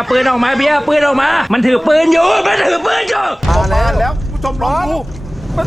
เอาปืนออกมาเบียร์เอาปืนออกมา มันถือปืนอยู่ มันถือปืนอยู่ มาแล้ว แล้วผู้ชมลองดูมัน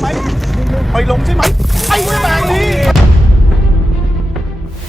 ไปไปลงใช่ไหมไอ้แบบนี้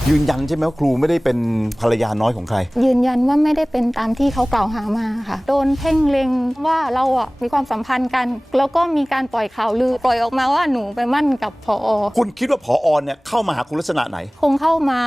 ยืนยันใช่ไหมว่าครูไม่ได้เป็นภรรยาน้อยของใคร ยืนยันว่าไม่ได้เป็นตามที่เขากล่าวหามาค่ะ โดนเพ่งเล็งว่าเราอะมีความสัมพันธ์กัน แล้วก็มีการปล่อยข่าวลือ ปล่อยออกมาว่าหนูไปมั่นกับพอคุณคิดว่าผอเนี่ยเข้ามาหาคุณลักษณะไหน คงเข้ามา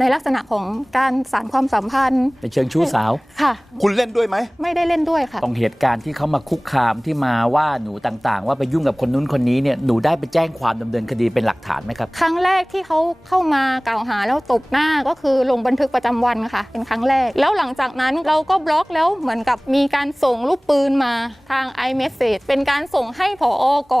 ในลักษณะของการสานความสัมพันธ์ในเชิงชู้สาว ค่ะ คุณเล่นด้วยไหม ไม่ได้เล่นด้วยค่ะ ตรงเหตุการณ์ที่เขามาคุกคามที่มาว่าหนูต่างๆ ว่าไปยุ่งกับคนนู้นคนนี้เนี่ยหนูได้ไปแจ้งความดำเนินคดีเป็นหลักฐานไหมครับ ครั้งแรกที่เขาเข้ามากล่าวหาแล้วตบหน้าก็คือลงบันทึกประจำวันค่ะ เป็นครั้งแรก แล้วหลังจากนั้นเราก็บล็อกแล้วเหมือนกับมีการส่งรูปปืนมาทาง iMessage เป็นการส่งให้ผออก่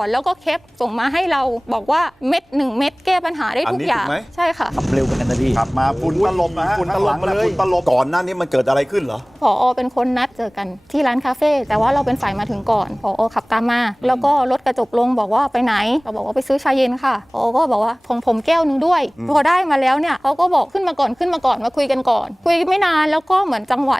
อน แล้วก็แคปส่งมาให้เราบอกว่าเม็ดหนึ่งเม็ดแก้ปัญหาได้ทุกอย่างอันนี้ถูกไหมใช่ค่ะเร็วเหมือนกันนะพี่ขับมาฝุ่นตลบนะฮะฝุ่นตลบมาเลยฝุ่นตลบก่อนหน้านี้มันเกิดอะไรขึ้นเหรอผอเป็นคนนัดเจอกันที่ร้านคาเฟ่แต่ว่าเราเป็นฝ่ายมาถึงก่อนผอขับตามมา แล้วก็รถกระจกลงบอกว่าไปไหนเราบอกว่าไปซื้อชาเย็นค่ะผอก็บอกว่าของผมแก้วหนึงด้วยพอได้มาแล้วเนี่ยเขาก็บอกขึ้นมาก่อนขึ้นมาก่อนมาคุยกันก่อน คุยไม่นานแล้วก็เหมือนจังหวะ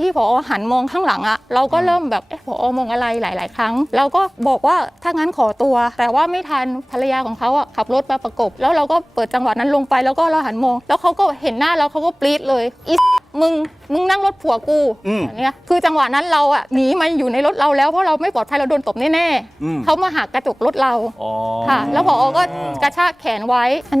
ที่ผอหันมองข้างหลังอะเราก็เริ่มแบบเอ๊ะผอมองอะไรหลาย ๆ ครั้ง เราก็บอกว่าถ้างั้นขอตัว แต่ว่าไม่ทันภรรยาของเขาอะขับรถมาประกบ แล้วเราก็เปิดจังหวะนั้นลงไปแล้วก็เราหันมอง แล้วเขาก็เห็นหน้าเราเขาก็ปรี๊ดเลยอีมึงมึงนั่งรถผัวกูอืมอย่างเงี้ยคือจังหวะนั้นเราอะหนีมาอยู่ในรถเราแล้วเพราะเราไม่ปลอดภัยเราโดนตบแน่อืมๆเขามาหักกระจกรถเราอ๋อค่ะ แล้วพอก็กระชากแขนไว้ อัน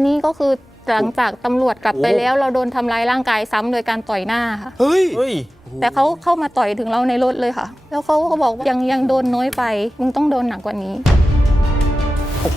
นี้ก็คือ หลังจากตำรวจกลับไปแล้ว เราโดนทำร้ายร่างกายซ้ำโดยการต่อยหน้าค่ะ เฮ้ย เฮ้ย แต่เขาเข้ามาต่อยถึงเราในรถเลยค่ะ แล้วเขาก็บอกว่ายังยังโดนน้อยไป มึงต้องโดนหนักกว่านี้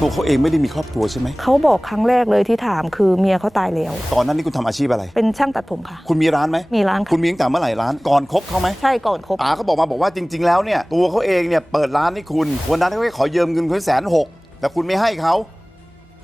ตัวเขาเองไม่ได้มีครอบครัวใช่ไหม เขาบอกครั้งแรกเลยที่ถามคือเมียเขาตายแล้ว ตอนนั้นนี่คุณทำอาชีพอะไร เป็นช่างตัดผมค่ะ คุณมีร้านไหม มีร้านคุค่ะณมีตั้งแต่เมื่อไหร่ร้าน ก่อนคบเขาไหมใช่ก่อนคบป๋าเขาบอกมาบอกว่าจริง ๆ แล้วเนี่ยตัวเขาเองเนี่ยเปิดร้านให้คุณ วันนั้นเขาแค่ขอยืมเงินคุณแสนหกแต่คุณไม่ให้เขา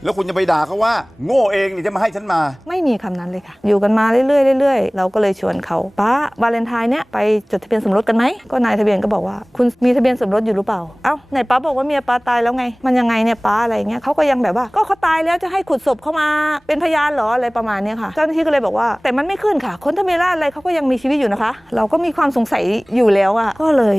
แล้วคุณจะไปด่าเขาว่า โง่เองนี่จะมาให้ฉันมา ไม่มีคำนั้นเลยค่ะ อยู่กันมาเรื่อยๆเรื่อยๆเราก็เลยชวนเขาป้าวาเลนไทน์เนี้ยไปจดทะเบียนสมรสกันไหมก็นายทะเบียนก็บอกว่า คุณมีทะเบียนสมรสอยู่หรือเปล่าเอ้าไหนป้าบอกว่าเมียป้าตายแล้วไง มันยังไงเนี่ยป้าอะไรเงี้ยเขาก็ยังแบบว่าก็เขาตายแล้วจะให้ขุดศพเข้ามา เป็นพยานเหรออะไรประมาณเนี้ยค่ะเจ้าหน้าที่ก็เลยบอกว่า แต่มันไม่ขึ้นค่ะ คนทะเบียนราษฎร์อะไรเขาก็ยังมีชีวิตอยู่นะคะ เราก็มีความสงสัยอยู่แล้วอะก็เลย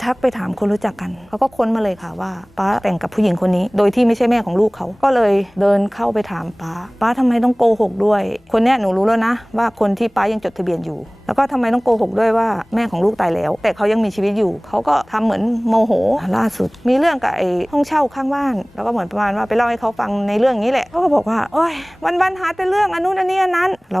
ทักไปถามคนรู้จักกันเขาก็ค้นมาเลยค่ะว่าป้าแต่งกับผู้หญิงคนนี้ โดยที่ไม่ใช่แม่ของลูกเขาก็เลยเดินเข้าไปถามป้าป้าทำไมต้องโกหกด้วย คนเนี้ยหนูรู้แล้วนะ ว่าคนที่ป้ายังจดทะเบียนอยู่ แล้วก็ทำไมต้องโกหกด้วยว่าแม่ของลูกตายแล้ว แต่เขายังมีชีวิตอยู่ เขาก็ทำเหมือนโมโหล่าสุด มีเรื่องกับไอ้ห้องเช่าข้างบ้าน แล้วก็เหมือนประมาณว่าไปเล่าให้เขาฟังในเรื่องนี้แหละเขาก็บอกว่าโอ้ยวันวันหาแต่เรื่องอนนู้นอันนี้นั้น เรา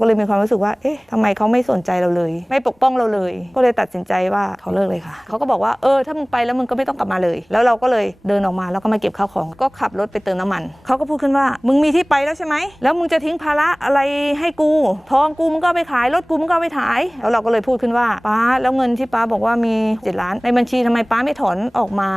ก็เลยมีความรู้สึกว่าเอ๊ะทำไมเขาไม่สนใจเราเลย ไม่ปกป้องเราเลย ก็เลยตัดสินใจว่าเขาเลิกเลยค่ะ เขาก็บอกว่าเออถ้ามึงไปแล้วมึงก็ไม่ต้องกลับมาเลย แล้วเราก็เลยเดินออกมาแล้วก็มาเก็บข้าวของ ก็ขับรถไปเติมน้ำมัน เขาก็พูดขึ้นว่ามึงมีที่ไปแล้วใช่ไหมแล้วมึงจะทิ้งภาระอะไรให้กู ทองกูมึงก็ไปขายรถกูมึงก็ไปขายแล้วเราก็เลยพูดขึ้นว่าป้าแล้วเงินที่ป้าบอกว่ามีเจ็ดล้านในบัญชีทำไมป้าไม่ถอนออกมา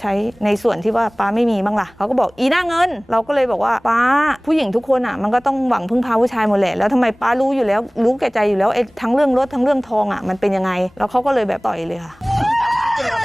ใช้ในส่วนที่ว่าป้าไม่มีบ้างล่ะเขาก็บอกอีหน้าเงิน เราก็เลยบอกว่าป้าผู้หญิงทุกคนอะมันก็ต้องหวังพึ่งพาผู้ชายหมดแหละแล้วทำไมป้ารู้อยู่แล้วรู้แก่ใจอยู่แล้วไอ้ทั้งเรื่องรถทั้งเรื่องทองอะมันเป็นยังไง แล้วเขาก็เลยแบบต่อยเลยค่ะ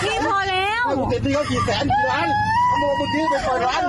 พี่พอแล้วติดที่เขากี่แสนกี่ล้านเอามาบุญที่ไปปล่อยร้าน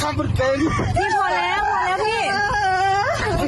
ทำเป็นเก่งพี่พอแล้วพอแล้วพี่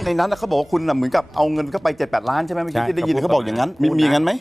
ในนั้นน่ะเขาบอกว่าคุณน่ะเหมือนกับเอาเงินเข้าไป7จ็ดแปดล้านใช่ไหมเมื่อกี้ที่ได้ยินเขาบอกอย่างนั้น มีมีอย่างนั้นไหม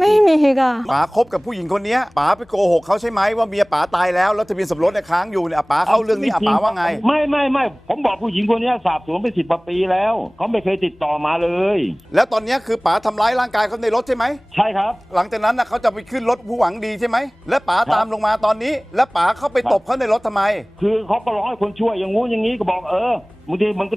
ไม่มีค่ะป๋าคบกับผู้หญิงคนเนี้ยป๋าไปโกหกเขาใช่ไหมว่าเมียป๋าตายแล้วแล้วทะเบียนสมรสเนี่ยค้างอยู่เนี่ยอะป๋าเข้าเรื่องนี้อะป๋าว่าไง ไม่ไม่ไม่ผมบอกผู้หญิงคนนี้สาบสวนไปสิบกว่าปีแล้วเขาไม่เคยติดต่อมาเลย แล้วตอนเนี้ยคือป๋าทำร้ายร่างกายเขาในรถใช่ไหม ใช่ครับ หลังจากนั้นน่ะเขาจะไปขึ้นรถผู้หวังดีใช่ไหม แล้วป๋าตามลงมาตอนนี้ แล้วป๋าเข้าไปตบเขาในรถทำไม คือเขาก็ร้องให้คนช่วยอย่างงู้นอย่างนี้ก็บอกเออ บางทีมึงก็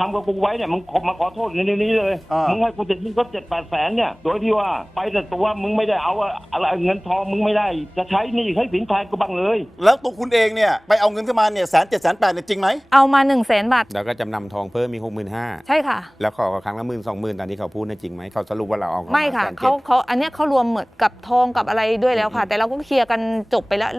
ทำกับกูไว้เนี่ยมึงขอมาขอโทษในนี้เลยอ่ามึ มึงให้กูเจ็ดมึงก็เจ็ดแปดแสนเนี่ยโดยที่ว่าไปแต่ตัวมึงไม่ได้เอาอะไรเงินทองมึงไม่ได้ จะใช้หนี่ใช้สินแทนกูบ้างเลย แล้วตัวคุณเองเนี่ยไปเอาเงินเข้ามาเนี่ยแสนเจ็ดแสนแปดเนี่ยจริงไหมเอามา1นึ่งแสนบาท แล้วก็จำนำทองเพิ่มมีหกหมื่นห้าใช่ค่ะ แล้วขอครั้งละหมื่นสองหมื่นตามที่เขาพูดนะจริงไหมเขาสรุปว่าเราเอาเข้าาไม่ค่ะแสนจ็ดเขาเขาอันเนี้ยเขารวมเหมือนกับทองกับอะไรด้วยแล้วค่ะ แต่เราก็เคลียร์กันจบไปแล้วเ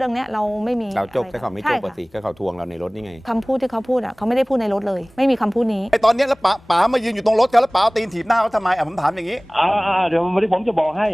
รื่องเนี้ยเราไม่มีเราจบอะแต่เขาไม่ใช่จบค่ะอะสิก็เขาทวงเราในรถนี่ไง คำพูดที่เขาพูดอะเขาไม่ได้พูดในรถเลย ไม่มีคำพูดนี้ ไอตอนเนี้ยแล้วป๋าป๋ามายืนอยู่ตรงรถเขาแล้วป๋าเอาตีนถีบหน้าเขาทำไมอะผมถามอย่างนี้ อ่าอ่าเดี๋ยววันนี้ผมจะบอกให้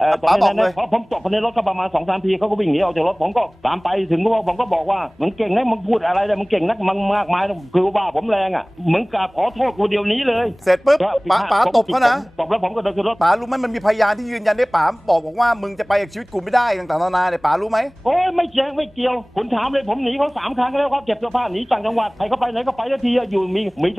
เอ่อป๋าบอกเลยพอผมจบภายในรถก็ประมาณสองสามทีเขาก็วิ่งหนีออกจากรถผมก็ตามไปถึงก็บอกผมก็บอกว่ามึงเก่งนะมึงพูดอะไรเนี่ยมึงเก่งนักมึงมากมายนะคือว่าผมแรงอะมึงกราบขอโทษกูเดียวนี้เลยเสร็จปุ๊บป๋าป๋าตบเขานะตบแล้วผมก็เดินขึ้นรถป๋ารู้ไหมมันมีพยานที่ยืนยันได้ป๋าบอกบอกว่ามึงจะไปกับชีวิตกูไม่ได้ต่างๆนานาเนี่ยป๋ารู้ไหมโอ้ยไม่แจ้งไม่เกี่ยวคุณถามเลยผมหนีเขาสามครั้งแล้วครับเก็บเสื้อผ้าหนีต่างจังหวัดใครเขาไปไหนก็ไปทันทีอะอยู่มีมีแ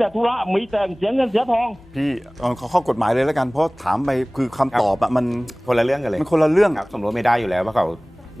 ต่ธุระมีแต่เสียเงินเสียทองพี่เอาเข้ากฎหมายเลยแล้วกันเพราะถามไปคือคำตอบอะมันคนละเรื่องกันเลย มันคนละเรื่องครับสมรสไม่ได้อยู่แล้วเพราะเขา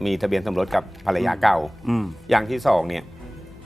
มีทะเบียนสมรสกับภรรยาเก่าอืมอย่างที่สองเนี่ย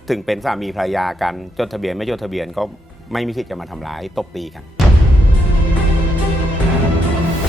ถึงเป็นสามีภรรยากันจดทะเบียนไม่จดทะเบียนก็ไม่มีสิทธิ์จะมาทำร้ายตบตีกัน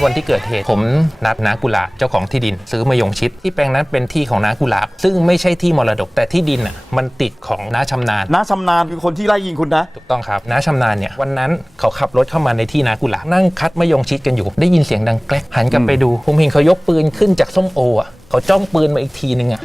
วันที่เกิดเหตุผมนัดนากุหลาบเจ้าของที่ดิน ซื้อมายงชิดที่แปลงนั้นเป็นที่ของนากุหลาบซึ่งไม่ใช่ที่มรดกแต่ที่ดินอะมันติดของน้าชำนาญน้าชำนาญคือคนที่ไล่ยิงคุณนะ ถูกต้องครับน้าชำนาญเนี่ยวันนั้นเขาขับรถเข้ามาในที่นากุหลาบนั่งคัดมายงชิดกันอยู่ ได้ยินเสียงดังแกล้กหันกลับไปดูผมเห็นเขายกปืนขึ้นจากส้มโออะเขาจ้องปืนมาอีกทีนึงอะ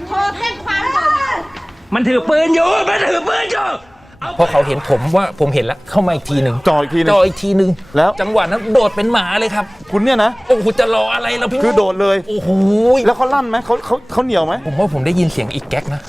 มันถือปืนอยู่มันถือปืนอยู่ เพราะเขาเห็นผมว่าผมเห็นแล้วเข้ามาอีกทีหนึ่งจ่ออีกทีหนึงจ่ออีกทีหนึ่งแล้ว จังหวะนั้นโดดเป็นหมาเลยครับ คุณเนี่ยนะ โอ้โหจะรออะไรเราพี่คือโดดเลย โอ้โหแล้วเขาลั่นไหมเขาเขาเขาเหนียวไหมผมว่าผมได้ยินเสียงอีกแก๊กนะ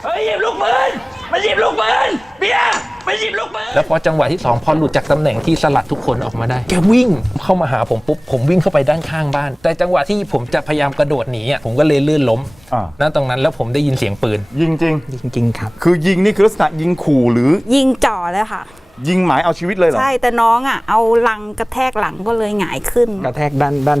เฮ้ยหยิบลูกปืน มันหยิบลูกปืนเบียร์มันหยิบลูกปืนแล้วพอจังหวะที่สองพอหลุดจากตำแหน่งที่สลัดทุกคนออกมาได้ แกวิ่งเข้ามาหาผมปุ๊บผมวิ่งเข้าไปด้านข้างบ้าน แต่จังหวะที่ผมจะพยายามกระโดดหนีอะผมก็เลยลื่นล้มอ่านั่นตรงนั้นแล้วผมได้ยินเสียงปืน ยิงจริง จริงๆครับ คือยิงนี่คือลักษณะยิงขู่หรือยิงจ่อเลยค่ะ ยิงหมายเอาชีวิตเลยเหรอ ใช่แต่น้องอะเอาลังกระแทกหลังก็เลยหงายขึ้น กระแทกด้านด้าน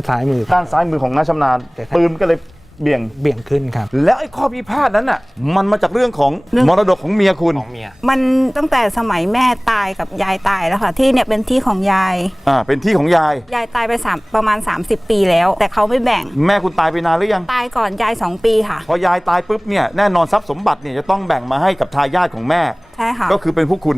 ซ้ายมือด้านซ้ายมือของน้าชำนาญแต่ถ้า ปืนก็เลย เบี่ยง เบี่ยงขึ้นครับ แล้วไอ้ข้อพิพาทนั้นน่ะ มันมาจากเรื่องของเรื่อง มรดกของเมียคุณของเมีย มันตั้งแต่สมัยแม่ตายกับยายตายแล้วค่ะ ที่เนี่ยเป็นที่ของยาย อ่าเป็นที่ของยาย ยายตายไปสามประมาณ 30 ปีแล้ว แต่เขาไม่แบ่งแม่คุณตายไปนานหรือยัง ตายก่อนยาย 2 ปีค่ะ พอยายตายปุ๊บเนี่ยแน่นอนทรัพย์สมบัติเนี่ยจะต้องแบ่งมาให้กับทายาทของแม่ ใช่ค่ะ ก็คือเป็นพวกคุณ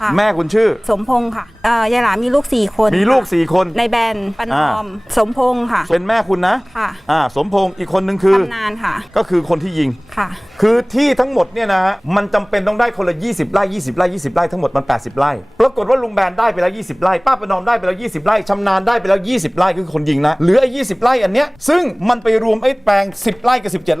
ค่ะ แม่คุณชื่อ สมพงษ์ค่ะเอ่อยายหลามีลูก4คนมีลูกค่ะสี่คน ในแบนปนอม สมพงษ์ค่ะ เป็นแม่คุณนะค่ะ อ่าสมพงษ์อีกคนนึงคือทำนานค่ะ ก็คือคนที่ยิง ค่ะ คือที่ทั้งหมดเนี่ยนะฮะมันจำเป็นต้องได้คนละ 20 ไร่20 ไร่ 20 ไร่ทั้งหมดมัน 80 ไร่ ปรากฏว่าลุงแบนได้ไปแล้ว 20 ไร่ ป้าประนอมได้ไปแล้ว 20 ไร่ชำนาญได้ไปแล้ว 20 ไร่คือคนยิงนะ เหลือไอ้20 ไร่อันเนี้ยซึ่งมันไปรวมไอ้แปลง 10 ไร่กับ 17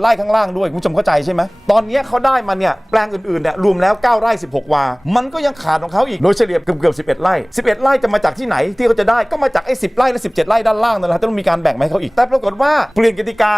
ไร่ข้างล่างด้วยคุณผู้ชมเข้าใจใช่ไหมตอนเนี้ยเขาได้มาเนี่ยแปลงอื่นๆเนี่ยรวมแล้ว 9 ไร่ 16วามันก็ยังขาดของเขาอีก โดยเฉลี่ยเกือบเกือบ11ไร่11ไร่จะมาจากที่ไหนที่เขาจะได้ก็มาจากไอ้10ไร่และ17ไร่ด้านล่างนั่นแหละต้องมีการแบ่งมาให้เขาอีกแต่ปรากฏว่าเปลี่ยนกติกา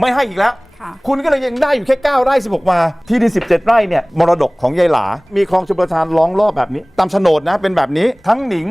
ไม่ให้อีกแล้ว ค่ะ คุณก็เลยยังได้อยู่แค่ 9 ไร่ 16วาที่ดิน 17 ไร่เนี่ยมรดกของยายหลา มีคลองชลประทานล้อมรอบแบบนี้ ตามโฉนดนะเป็นแบบนี้ทั้งหนิง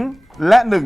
และหนึ่ง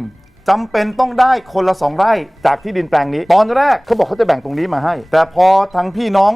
จำเป็นต้องได้คนละ 2 ไร่จากที่ดินแปลงนี้ ตอนแรกเขาบอกเขาจะแบ่งตรงนี้มาให้ แต่พอทางพี่น้อง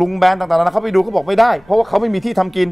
ลุงแบนต่างๆนานาเขาไปดูเขาบอกไม่ได้ เพราะว่าเขาไม่มีที่ทำกิน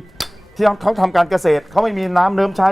ที่เขาทำการเกษตรเขาไม่มีน้ำเนิ้มใช้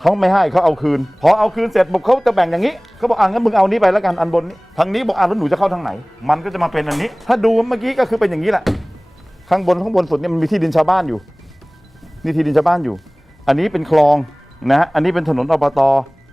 เขาไม่ให้เขาเอาคืน พอเอาคืนเสร็จบอกเขาจะแบ่งอย่างนี้เขาบอกอะงั้นมึงเอานี้ไปแล้วกันอันบนนี้ทางนี้บอกอะแล้วหนูจะเข้าทางไหน มันก็จะมาเป็นอันนี้ ถ้าดูเมื่อกี้ก็คือเป็นอย่างนี้แหละข้างบนข้างบนสุดเนี่ยมันมีที่ดินชาวบ้านอยู่นี่ที่ดินชาวบ้านอยู่ อันนี้เป็นคลองนะฮะอันนี้เป็นถนนอบต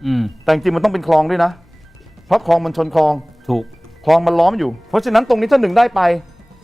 อืมแต่จริงๆมันต้องเป็นคลองด้วยนะ เพราะคลองมันชนคลองถูก คลองมันล้อมอยู่ เพราะฉะนั้นตรงนี้ถ้าหนึ่งได้ไป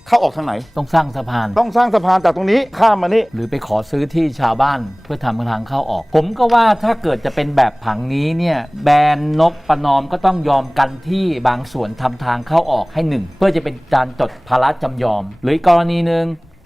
เข้าออกทางไหน ต้องสร้างสะพาน ต้องสร้างสะพานจากตรงนี้ข้ามมานี่หรือไปขอซื้อที่ชาวบ้านเพื่อทำทางเข้าออก ผมก็ว่าถ้าเกิดจะเป็นแบบผังนี้เนี่ยแบรนด์นกประนอมก็ต้องยอมกันที่บางส่วนทำทางเข้าออกให้หนึ่งเพื่อจะเป็นการจดภาระจำยอม หรืออีกกรณีหนึ่ง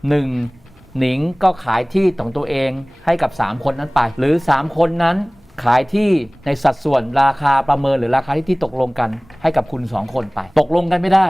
หนึ่งหนิงก็ขายที่ของตัวเองให้กับ 3 คนนั้นไป หรือ 3 คนนั้นขายที่ในสัดส่วนราคาประเมินหรือราคาที่ที่ตกลงกันให้กับคุณ 2 คนไป ตกลงกันไม่ได้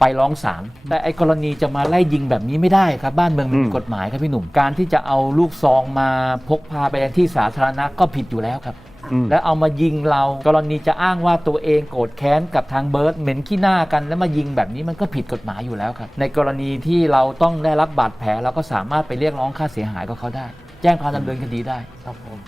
ไปร้องศาลแต่ไอ้กรณีจะมาไล่ยิงแบบนี้ไม่ได้ครับ บ้านเมืองมันมีอืมกฎหมายครับพี่หนุ่มการที่จะเอาลูกซองมาพกพาไปในที่สาธารณะก็ผิดอยู่แล้วครับอืมแล้วเอามายิงเรากรณีจะอ้างว่าตัวเองโกรธแค้นกับทางเบิร์ตเหม็นขี้หน้ากันแล้วมายิงแบบนี้มันก็ผิดกฎหมายอยู่แล้วครับ ในกรณีที่เราต้องได้รับบาดแผลเราก็สามารถไปเรียกร้องค่าเสียหายกับเขาได้ แจ้งความดำเนินคดีได้ครับผม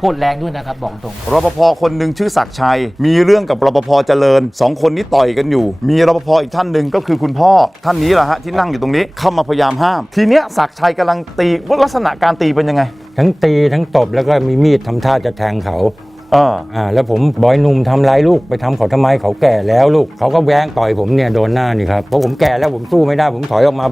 โทษแรงด้วยนะครับบอกตรง รปภคนหนึ่งชื่อศักดิ์ชัย มีเรื่องกับรปภเจริญสองคนนี้ต่อยกันอยู่ มีรปภอีกท่านหนึ่งก็คือคุณพ่อท่านนี้แหละฮะที่นั่งอยู่ตรงนี้เข้ามาพยายามห้าม ทีเนี้ยศักดิ์ชัยกำลังตีว่าลักษณะการตีเป็นยังไง ทั้งตีทั้งตบแล้วก็มีมีดทำท่าจะแทงเขาเอออ่าแล้วผมบอยหนุ่มทำร้ายลูกไปทำเขาทำไมเขาแก่แล้วลูกเขาก็แว้งต่อยผมเนี่ยโดนหน้านี่ครับเพราะผมแก่แล้วผมสู้ไม่ได้ผมถอยออกมา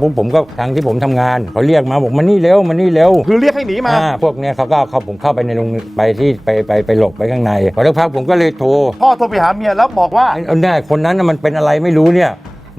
ปุ๊บผมก็ทางที่ผมทำงานเขาเรียกมาบอกมานี่เร็วมานี่เร็ว คือเรียกให้หนีมา อ่าพวกเนี้ยเขาก็เอาเขาผมเข้าไปในโรงไปที่ไปไปไปหลบไปข้างในพอสักพักผมก็เลยโทรพ่อโทรไปหาเมียแล้วบอกว่า ไอ้เอาแน่คนนั้นน่ะมันเป็นอะไรไม่รู้เนี่ย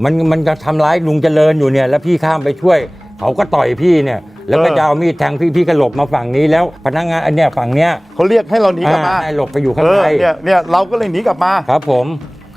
มันมันจะทำร้ายลุงเจริญอยู่เนี่ย แล้วพี่ข้ามไปช่วย เขาก็ต่อยพี่เนี่ย แล้วก็เออจะเอามีดแทงพี่พี่ก็หลบมาฝั่งนี้แล้ว พนักงานอันเนี้ยฝั่งเนี้ยเขาเรียกให้เราหนีกลับมาอ่ให้หลบไปอยู่ข้างเออในเนี่ยเนี่ยเราก็เลยหนีกลับมา ครับผม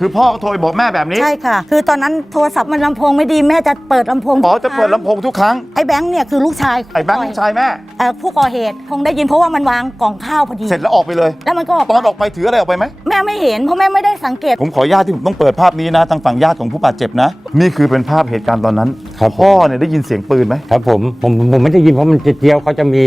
คือพ่อก็โทรไปบอกแม่แบบนี้ใช่ค่ะ คือตอนนั้นโทรศัพท์มันลำโพงไม่ดีแม่จะเปิดลำโพงอ๋อจะเปิดลำโพงทุกครั้งไอ้แบงค์เนี่ยคือลูกชายไอ้แบงค์ลูกชายแม่เอ่อผู้ก่อเหตุคงได้ยินเพราะว่ามันวางกล่องข้าวพอดี เสร็จแล้วออกไปเลย แล้วมันก็ตอนออกไปถืออะไรออกไปไหมแม่ไม่เห็นเพราะแม่ไม่ได้สังเกต ผมขออนุญาตที่ผมต้องเปิดภาพนี้นะทางฝั่งญาติของผู้บาดเจ็บนะ นี่คือเป็นภาพเหตุการณ์ตอนนั้นครับผม พ่อเนี่ยได้ยินเสียงปืนไหม ครับผมผมผมไม่ได้ยินเพราะมันเจียวเขาจะมี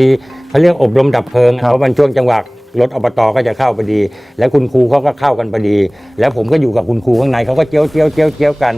เขาเรียกอบรมดับเพลิงครับ เพราะมันช่วงจังหวะ รถอบตก็จะเข้าพอดี แล้วคุณครูเขาก็เข้ากันพอดี แล้วผมก็อยู่กับคุณครูข้างในเขาก็เจียวเจียวเจียวเจียวกัน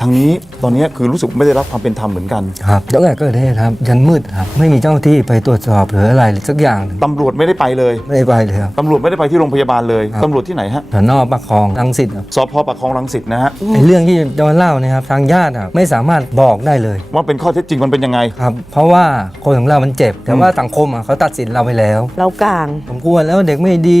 ทางนี้ตอนนี้คือรู้สึกไม่ได้รับความเป็นธรรมเหมือนกัน ครับตั้งแต่เกิดเหตุครับ ยันมืดครับ ไม่มีเจ้าหน้าที่ไปตรวจสอบหรืออะไรสักอย่างหนึ่งตำรวจไม่ได้ไปเลยไม่ได้ไปเลยครับ ตำรวจไม่ได้ไปที่โรงพยาบาลเลยครับตำรวจที่ไหนฮะแถวนอกปากคลองรังสิตครับสพปากคลองรังสิตนะฮะไอ้เรื่องที่จะมาเล่าเนะครับทางญาติอะไม่สามารถบอกได้เลยว่าเป็นข้อเท็จจริงมันเป็นยังไง ครับ เพราะว่าคนของเรามันเจ็บ แต่ว่าสังคมอะเขาตัดสินเราไปแล้ว เรากลาง ผมควรแล้วเด็กไม่ดี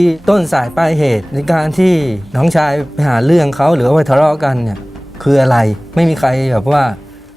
ต้นสายปลายเหตุในการที่น้องชายไปหาเรื่องเขาหรือว่าไปทะเลาะกันเนี่ย คืออะไรไม่มีใครแบบว่า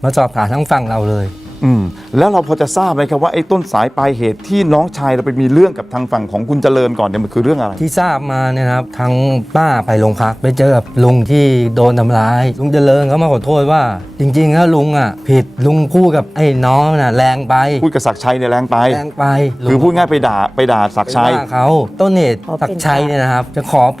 มาสอบถามทั้งฝั่งเราเลย อืม แล้วเราพอจะทราบไหมครับว่าไอ้ต้นสายปลายเหตุที่น้องชายเราไปมีเรื่องกับทางฝั่งของคุณเจริญก่อนเนี่ยมันคือเรื่องอะไรที่ทราบมาเนี่ยนะครับทางป้าไปโรงพักไปเจอกับลุงที่โดนทำร้าย ลุงเจริญเขามาขอโทษว่า จริงๆแล้วลุงอะผิดลุงคู่กับไอ้น้องน่ะแรงไปพูดกับศักดิ์ชัยเนี่ยแรงไป แรงไปคือพูดง่ายไปด่าไปด่าศักดิ์ชัยไปว่าเขาต้นเหตุขอเปลี่ศัยนกดิ์ชัยเนี่ยนะครับ จะขอเป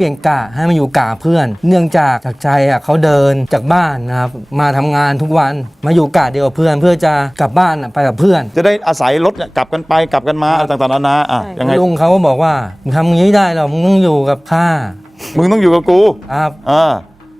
ลี่ยนกะให้มาอยู่กะเพื่อน เนื่องจากศักดิ์ชัยอะเขาเดินจากบ้านนะครับมาทำงานทุกวันมาอยู่กะเดียวกับเพื่อนเพื่อจะกลับบ้านน่ะไปกับเพื่อนจะได้อาศัยรถเนี่ยกลับกันไปกลับกันมาอะไรต่างๆนานาอะยังไงลุงเขาก็บอกว่ามึงทำอย่างนี้ไม่ได้หรอกมึงต้องอยู่กับข้ามึงต้องอยู่กับกูครับอ่า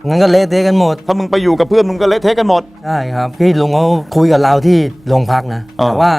งั้นก็เละเทะกันหมด ถ้ามึงไปอยู่กับเพื่อนมึงก็เละเทะกันหมดใช่ครับพี่ลุงเขาคุยกับเราที่โรงพักนะอ่าแต่ว่า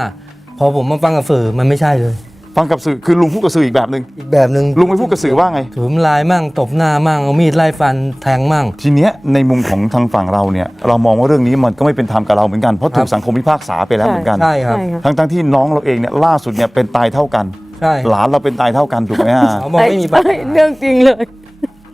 พอผมมาฟังกับสื่อมันไม่ใช่เลย ฟังกับสื่อคือลุงพูดกับสื่ออีกแบบหนึ่งอีกแบบหนึ่งลุงไปพูดกับสื่อว่าไงถือมลายมั่งตบหน้ามั่งเอามีดไล่ฟันแทงมั่ง ทีเนี้ยในมุมของทางฝั่งเราเนี่ยเรามองว่าเรื่องนี้มันก็ไม่เป็นธรรมกับเราเหมือนกันเพราะถูกสังคมพิพากษาไปแล้วเหมือนกันใช่ครับทั้งทั้งๆที่น้องเราเองเนี่ยล่าสุดเนี่ยเป็นตายเท่ากันใช่หลานเราเป็นตายเท่ากันถูกไหมฮะเขาบอกไม่มีปาฏิหาริย์เรื่องจริงเลย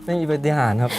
ไม่มีปาฏิหารย์ครับ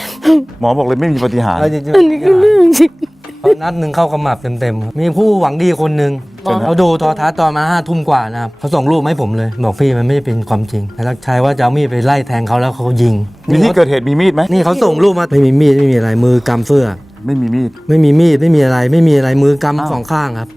หมอบอกเลยไม่มีปฏิหารย์เจริงๆอันนี้คือเรื่องจริงเขา นัดหนึ่งเข้าขมับเต็มๆครับมีผู้หวังดีคนหนึ่งเชิญครับเขาดูโทรทัศน์ตอนมาห้าทุ่มกว่านะครับเขาส่งรูปมาให้ผมเลย บอกพี่มันไม่ได้เป็นความจริงแต่รักชัยว่าจะเอามีดไปไล่แทงเขาแล้วเขายิงมีที่เกิดเหตุมีมีดไหมนี่เขาส่งรูปมาไม่มีมีดไม่มีอะไรมือกำเสื้อ ไม่มีมีด ไม่มีมีดไม่มีอะไร ไม่มีอะไรมือกำสองข้างครับ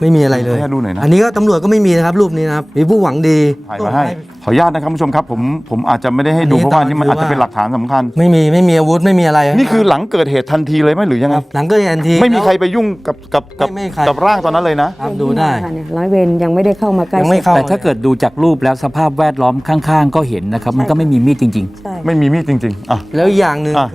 ไม่มีอะไรเลย ให้ดูหน่อยนะ อันนี้ก็ตำรวจก็ไม่มีนะครับรูปนี้นะครับมีผู้หวังดีถ่ายมาให้ขออนุญาตนะครับคุณผู้ชมครับผมผมอาจจะไม่ได้ให้ดูอันนี้เพราะว่านี่มันตามอาจจะเป็นหลักฐานสำคัญ ไม่มีไม่มีอาวุธไม่มีอะไรนี่คือหลังเกิดเหตุทันทีเลยไหมหรือยังไงหลังเกิดเหตุทันที ไม่มีใครไปยุ่งกับกับกับไม่ไม่ใคร กับร่างตอนนั้นเลยนะ ครับดูได้ร้อยเวรยังไม่ได้เข้ามาใกล้ยังไม่เข้า แต่ถ้าเกิดดูจากรูปแล้วสภาพแวดล้อมข้างๆ ก็เห็นนะครับ มันก็ไม่มีมีดจริง ใช่ ไม่มีมีดจริง ๆอะ แล้วอีกอย่างหนึ่งอะ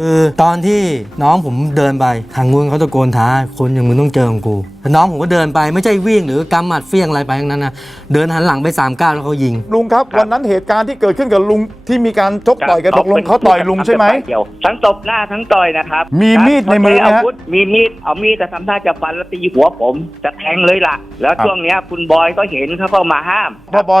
คือตอนที่น้องผมเดินไปทางนู้นเขาตะโกนท้าคนอย่างมึงต้องเจอของกูแต่น้องผมก็เดินไปไม่ใช่วิ่งหรือกำหมัดเฟี้ยงอะไรไปทั้งนั้นนะเดินหันหลังไปสามก้าวแล้วเขายิง ลุงครับวันนั้นเหตุการณ์ที่เกิดขึ้นกับลุงที่มีการชกต่อยกันตกลงเขาต่อยลุงใช่ไหมเดียวทั้งตบหน้าทั้งต่อยนะครับมีมีดในมือไหมฮะเขาใช้าวุธมีมีดเอามีดแต่ทำท่าจะฟันแล้วตีหัวผมจะแทงเลยล่ะ แล้วครับช่วงเนี้ยคุณบอยก็เห็นเขาก็มาห้ามพ่อบอ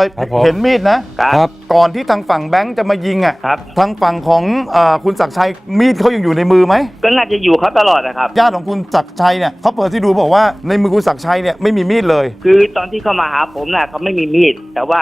ยครับผมเห็นมีดนะครับก่อนที่ทางฝั่งแบงค์จะมายิงอะครับทางฝั่งของเออคุณศักดิ์ชัยมีดเขายังอยู่ในมือไหมก็น่าจะอยู่เขาตลอดนะครับญาติของคุณศักดิ์ชัยเนี่ยเขาเปิดที่ดูบอกว่าในมือคุณศักดิ์ชัยเนี่ยไม่มีมีดเลย คือตอนที่เขามาหาผมน่ะเขาไม่มีมีดแต่ว่า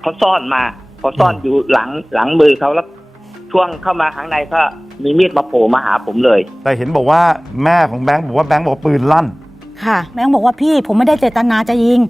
เขาซ่อนมาเขาซ่อนอยู่หลังหลังมือเขาแล้วช่วงเข้ามาข้างในก็มีมีดมาโผล่มาหาผมเลย แต่เห็นบอกว่าแม่ของแบงค์บอกว่าแบงค์บอกปืนลั่น ค่ะ แม่งบอกว่าพี่ผมไม่ได้เจตนาจะยิง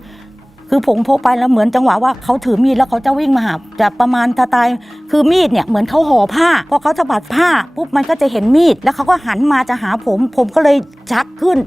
คือผมพกไปแล้วเหมือนจังหวะว่าเขาถือมีดแล้วเขาจะวิ่งมาหาจะประมาณทตายคือมีดเนี่ยเหมือนเขาห่อผ้าพอเขาสะบัดผ้าปุ๊บมันก็จะเห็นมีด แล้วเขาก็หันมาจะหาผม ผมก็เลยชักขึ้น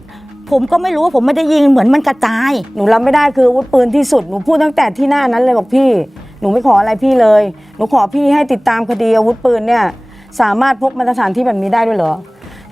ผมก็ไม่รู้ว่าผมไม่ได้ยิงเหมือนมันกระจาย หนูรับไม่ได้คืออาวุธปืนที่สุดหนูพูดตั้งแต่ที่หน้านั้นเลยบอกพี่ หนูไม่ขออะไรพี่เลย หนูขอพี่ให้ติดตามคดีอาวุธปืนเนี่ยสามารถพกมาตรฐานที่แบบนี้ได้ด้วยเหรอ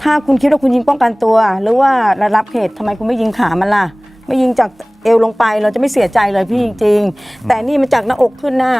ถ้าคุณคิดว่าคุณยิงป้องกันตัว หรือว่าระรับเหตุทำไมคุณไม่ยิงขามันล่ะ ไม่ยิงจากเอวลงไปเราจะไม่เสียใจเลยพี่จริงๆแต่นี่มันจากหน้าอกขึ้นหน้า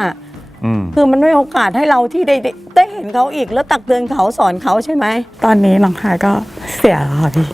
อืม คือมันไม่มีโอกาสให้เราที่ได้ได้ได้เห็นเขาอีกแล้วตักเตือนเขาสอนเขาใช่ไหม ตอนนี้น้องชายก็เสียแล้วค่ะพี่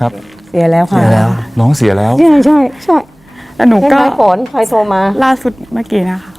ครับ เสียแล้วค่ะเสียแล้ว น้องเสียแล้ว ใช่ใช่ใช่แล้วหนูก็ใช่ไหมฝนใครโทรมาล่าสุดเมื่อกี้นะคะ